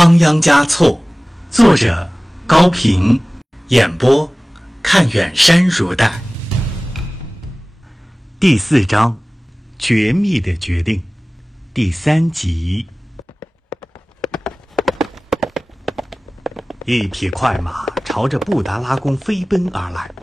仓央嘉措，作者高平，演播看远山如黛。第四章，绝密的决定，第三集。一匹快马朝着布达拉宫飞奔而来，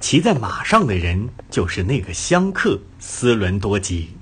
骑在马上的人就是那个香客斯伦多吉，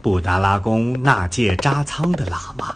布达拉宫纳戒扎仓的喇嘛。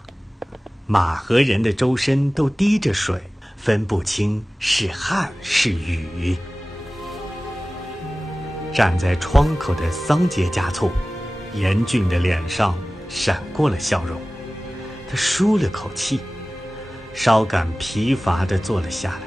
马和人的周身都滴着水，分不清是汗是雨。站在窗口的桑杰加措，严峻的脸上闪过了笑容。他舒了口气，稍感疲乏地坐了下来，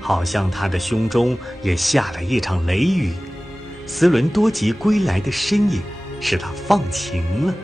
好像他的胸中也下了一场雷雨。斯伦多吉归来的身影，使他放晴了。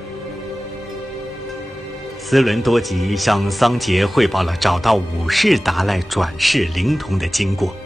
斯伦多吉向桑杰汇报了找到武士达赖转世灵童的经过，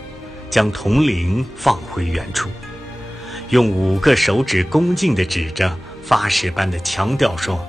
将铜铃放回原处，用五个手指恭敬地指着，发誓般的强调说：“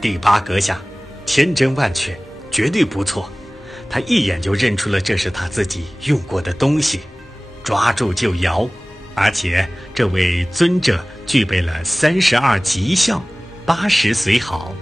第八阁下，千真万确，绝对不错。他一眼就认出了这是他自己用过的东西，抓住就摇。而且这位尊者具备了三十二吉相，八十随好。”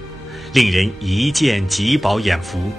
令人一见即饱眼福，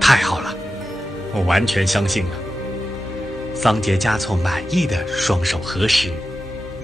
太好了，我完全相信了。桑杰加措满意的双手合十。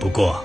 不过，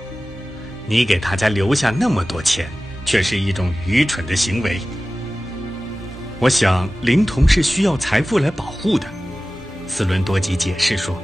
你给大家留下那么多钱，却是一种愚蠢的行为。我想灵童是需要财富来保护的。斯伦多吉解释说，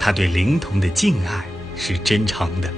他对灵童的敬爱是真诚的。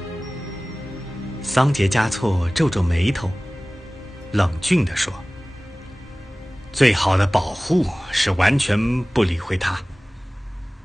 桑杰加措皱皱眉头。冷峻地说：“最好的保护是完全不理会他，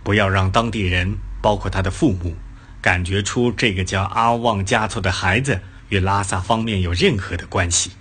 不要让当地人，包括他的父母，感觉出这个叫阿旺加措的孩子与拉萨方面有任何的关系。”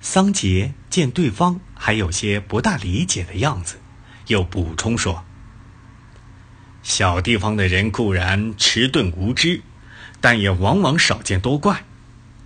桑杰见对方还有些不大理解的样子，又补充说：“小地方的人固然迟钝无知，但也往往少见多怪。”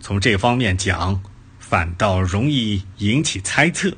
从这方面讲，反倒容易引起猜测。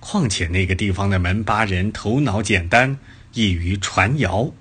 况且那个地方的门巴人头脑简单，易于传谣。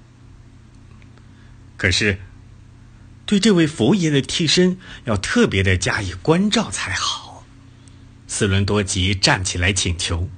可是，对这位佛爷的替身要特别的加以关照才好。斯伦多吉站起来请求：“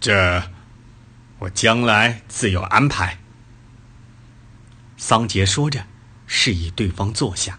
这，我将来自有安排。”桑杰说着，示意对方坐下。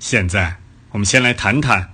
现在，我们先来谈谈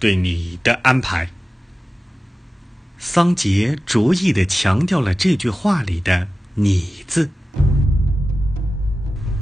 对你的安排。桑杰着意的强调了这句话里的“你”字。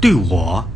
对我，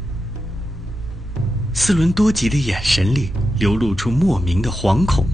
斯伦多吉的眼神里流露出莫名的惶恐，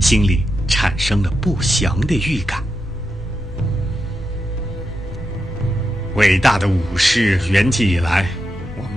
心里产生了不祥的预感。伟大的武士，圆寂以来。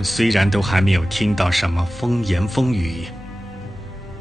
虽然都还没有听到什么风言风语，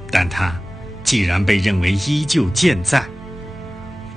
但他既然被认为依旧健在，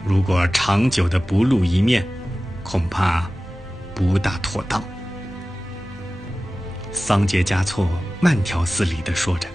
如果长久的不露一面，恐怕不大妥当。桑杰加措慢条斯理地说着，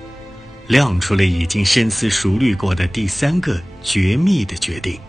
亮出了已经深思熟虑过的第三个绝密的决定：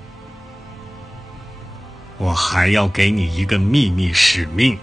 我还要给你一个秘密使命。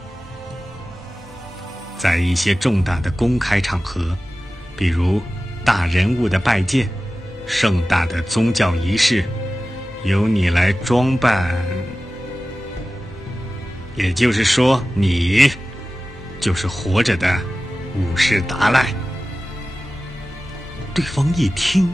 在一些重大的公开场合，比如大人物的拜见、盛大的宗教仪式，由你来装扮。也就是说，你就是活着的武士达赖。对方一听，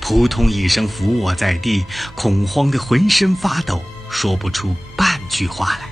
扑通一声伏卧在地，恐慌的浑身发抖，说不出半句话来。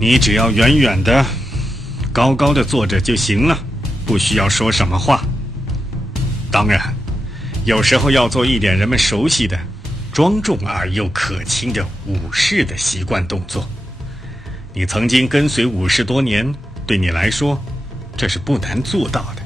你只要远远的、高高的坐着就行了，不需要说什么话。当然，有时候要做一点人们熟悉的、庄重而又可亲的武士的习惯动作。你曾经跟随武士多年，对你来说，这是不难做到的。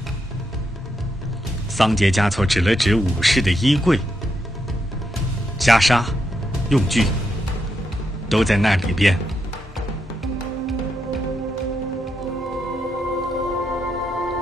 桑杰加措指了指武士的衣柜，袈裟、用具都在那里边。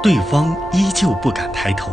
对方依旧不敢抬头，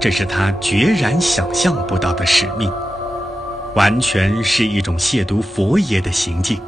这是他决然想象不到的使命，完全是一种亵渎佛爷的行径，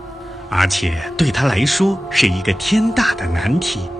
而且对他来说是一个天大的难题。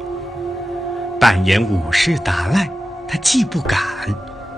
扮演武士达赖，他既不敢，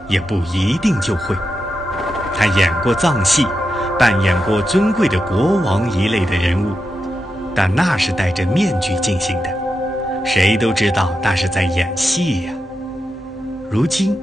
也不一定就会。他演过藏戏，扮演过尊贵的国王一类的人物，但那是戴着面具进行的，谁都知道那是在演戏呀。如今，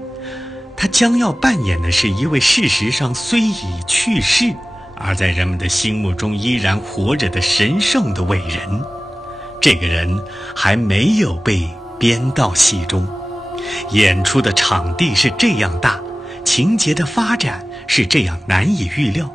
他将要扮演的是一位事实上虽已去世，而在人们的心目中依然活着的神圣的伟人。这个人还没有被。编到戏中，演出的场地是这样大，情节的发展是这样难以预料。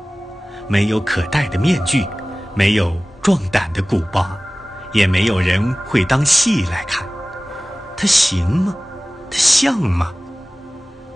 没有可戴的面具，没有壮胆的鼓巴，也没有人会当戏来看。他行吗？他像吗？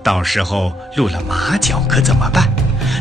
到时候露了马脚可怎么办？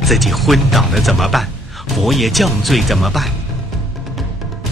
自己昏倒了怎么办？佛爷降罪怎么办？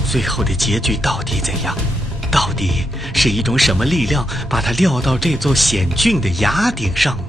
最后的结局到底怎样？到底是一种什么力量把他撂到这座险峻的崖顶上呢？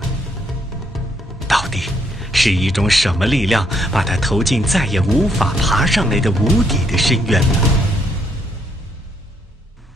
到底是一种什么力量把他投进再也无法爬上来的无底的深渊呢？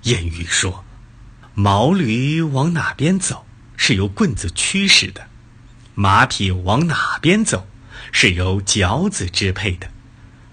谚语说：“毛驴往哪边走是由棍子驱使的，马匹往哪边走是由脚子支配的。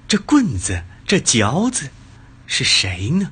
这棍子，这脚子，是谁呢？”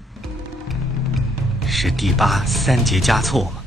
是第八三节加错吗？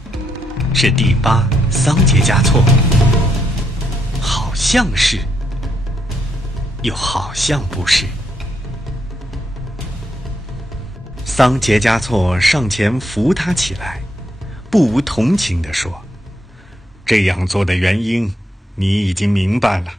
是第八桑节加错？好像是，又好像不是。桑杰加措上前扶他起来，不无同情地说：“这样做的原因，你已经明白了，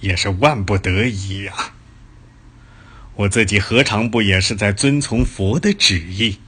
也是万不得已呀。我自己何尝不也是在遵从佛的旨意？”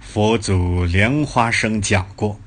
佛祖莲花生讲过，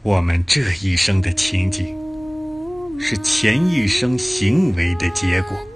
我们这一生的情景，是前一生行为的结果。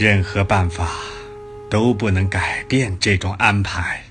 任何办法都不能改变这种安排。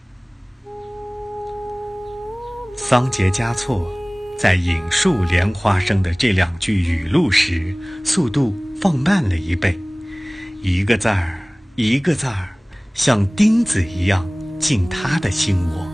桑杰嘉措在引述莲花生的这两句语录时，速度放慢了一倍，一个字儿一个字儿。像钉子一样进他的心窝，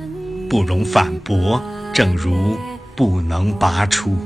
不容反驳，正如不能拔出。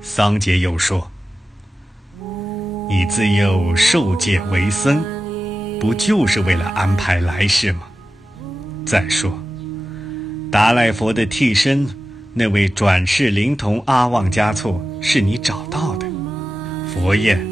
桑杰又说：“你自幼受戒为僧，不就是为了安排来世吗？再说，达赖佛的替身，那位转世灵童阿旺加措，是你找到的，佛爷。”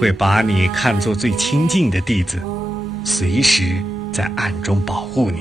会把你看作最亲近的弟子，随时在暗中保护你。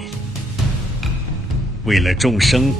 为了众生，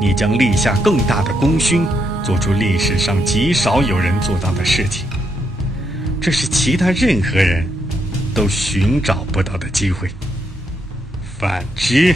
你将立下更大的功勋，做出历史上极少有人做到的事情。这是其他任何人都寻找不到的机会。反之，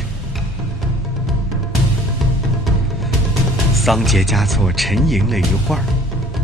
桑杰嘉措沉吟了一会儿，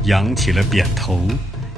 扬起了扁头。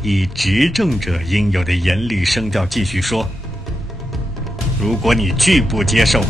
以执政者应有的严厉声调继续说：“如果你拒不接受，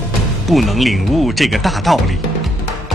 不能领悟这个大道理，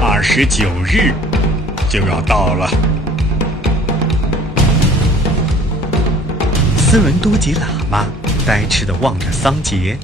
二十九日就要到了。”斯伦多吉喇嘛呆痴地望着桑杰，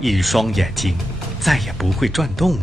一双眼睛再也不会转动，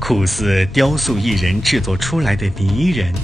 酷似雕塑艺人制作出来的泥人。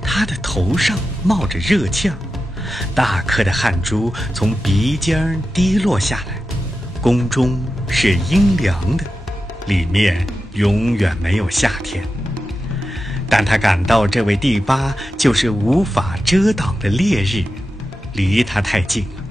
他的头上冒着热气儿，大颗的汗珠从鼻尖滴落下来。宫中是阴凉的，里面永远没有夏天。但他感到这位第八就是无法遮挡的烈日，离他太近了，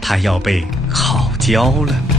他要被烤焦了。